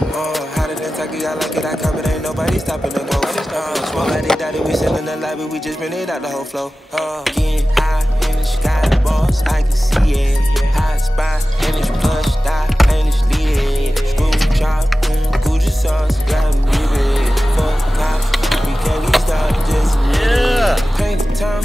Uh, hotter than Taki, I like it, I cop it, ain't nobody stopping the go. Uh, smoke like they daddy, we sitting in the lobby, we just been it out the whole flow. Uh, getting high in the sky, boss, I can see it. Hot spot, and it's plush, dot, and it's lit. Screw drop, mm, Gucci sauce, got me big. Fuck cops, we can't get started, just yeah. Paint the time,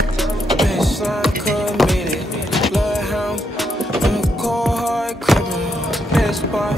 bitch, slime committed. Bloodhound, mm, cold hard criminal. Best part,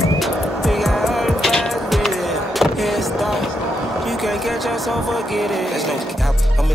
can't catch us, so forget it. There's no cap, I'm